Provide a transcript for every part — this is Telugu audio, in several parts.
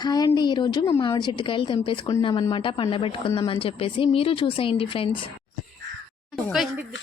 హాయ్ అండి ఈరోజు మా మామిడి చెట్టుకాయలు తెంపేసుకుంటున్నాం అనమాట పండబెట్టుకుందాం అని చెప్పేసి. మీరు చూసేయండి ఫ్రెండ్స్.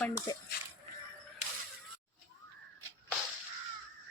పండితే.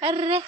అర్రే.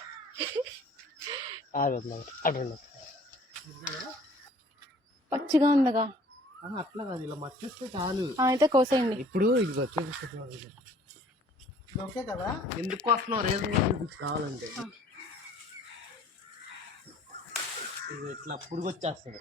పచ్చిగా ఉందగా. అట్లా కాదు ఇలా మర్చిస్తే చాలు. ఆ, అయితే కోసేయండి. ఇప్పుడు ఇది ఓకే కదా? ఎందుకు వస్తున్నావు చూపించి కావాలంటే. ఇది ఇట్లా పురుగు వచ్చేస్తుంది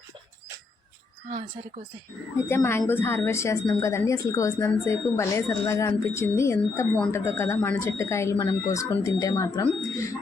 సరే కోసే. అయితే మ్యాంగోస్ హార్వెస్ట్ చేస్తున్నాం కదండి. అసలు కోసినంతసేపు భలే సరదాగా అనిపించింది. ఎంత బాగుంటుందో కదా మన చెట్టుకాయలు మనం కోసుకొని తింటే మాత్రం.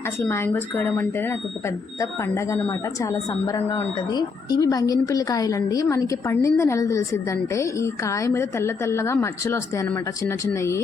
అసలు మ్యాంగోస్ కోయడం అంటేనే నాకు ఒక పెద్ద పండగ అనమాట చాలా సంబరంగా ఉంటుంది. ఇవి బంగినపిల్లి కాయలండి. మనకి పండింద నెల తెలిసిద్దంటే ఈ కాయ మీద తెల్ల తెల్లగా మచ్చలు వస్తాయి అనమాట చిన్న చిన్నవి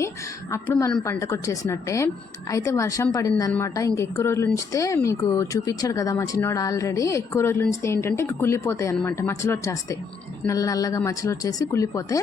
అప్పుడు మనం పంటకొచ్చేసినట్టే అయితే వర్షం పడింది అనమాట ఇంకెక్కువ రోజులు ఉంచితే మీకు చూపించాడు కదా మా చిన్నోడు ఆల్రెడీ ఎక్కువ రోజులు ఉంచితే ఏంటంటే కుళ్ళిపోతాయి అనమాట మచ్చలు వచ్చేస్తాయి. నల్ల నల్లగా మచ్చలు వచ్చేసి కుళ్ళిపోతాయి.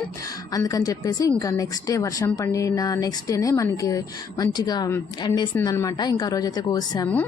అందుకని చెప్పేసి ఇంకా నెక్స్ట్ డే వర్షం పడిన నెక్స్ట్ డేనే మనకి మంచిగా ఎండేసింది అనమాట ఇంకా ఆ రోజైతే కోసాము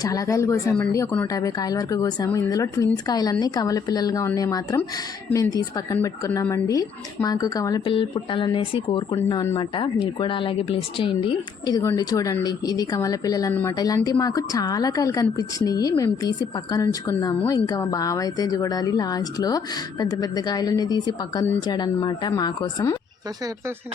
చాలా కాయలు కోసామండి. ఒక నూట యాభై కాయల వరకు కోసాము. ఇందులో ట్విన్స్ కాయలన్నీ కవల పిల్లలుగా ఉన్నాయి మాత్రం మేము తీసి పక్కన పెట్టుకున్నామండి. మాకు కవల పిల్లలు పుట్టాలనేసి కోరుకుంటున్నాం అనమాట మీరు కూడా అలాగే బ్లెస్ చేయండి. ఇదిగోండి చూడండి. ఇది కమల పిల్లలు అనమాట ఇలాంటివి మాకు చాలా కాయలు కనిపించినాయి. మేము తీసి పక్కన ఉంచుకున్నాము. ఇంకా మా బావ అయితే చూడాలి. లాస్ట్లో పెద్ద పెద్ద కాయలన్నీ తీసి పక్కన ఉంచాడనమాట మా కోసం.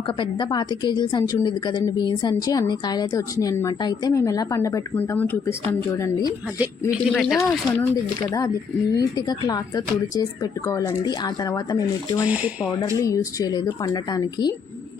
ఒక పెద్ద పాతి కేజీల సంచి ఉండేది కదండి బియ్యం సంచి. అన్ని కాయలు అయితే వచ్చినాయి అనమాట అయితే మేము ఎలా పండ పెట్టుకుంటామో చూపిస్తాం చూడండి. అదే వీటి మీద సొన ఉండిద్ది కదా అది నీట్గా క్లాత్తో తుడిచేసి పెట్టుకోవాలండి. ఆ తర్వాత మేము ఎటువంటి పౌడర్లు యూజ్ చేయలేదు పండటానికి.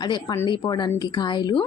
అదే పండిపోవడానికి కాయలు.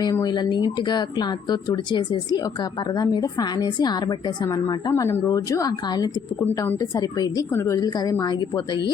మేము ఇలా నీట్గా క్లాత్తో తుడిచేసేసి ఒక పరదా మీద ఫ్యాన్ వేసి ఆరబెట్టేసాం అనమాట మనం రోజు ఆ కాయలను తిప్పుకుంటూ ఉంటే సరిపోయిద్ది. కొన్ని రోజులకి అవే మాగిపోతాయి.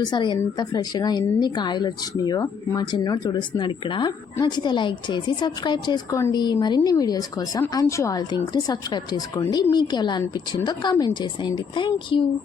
చూసారు ఎంత ఫ్రెష్గా ఎన్ని కాయలు వచ్చినాయో? మా చిన్నోడు తుడుస్తున్నాడు ఇక్కడ. నచ్చితే లైక్ చేసి సబ్స్క్రైబ్ చేసుకోండి. మరిన్ని వీడియోస్ కోసం అంచు ఆల్ థింగ్స్ని సబ్స్క్రైబ్ చేసుకోండి. మీకు ఎలా అనిపించిందో కామెంట్ చేసేయండి. Thank you.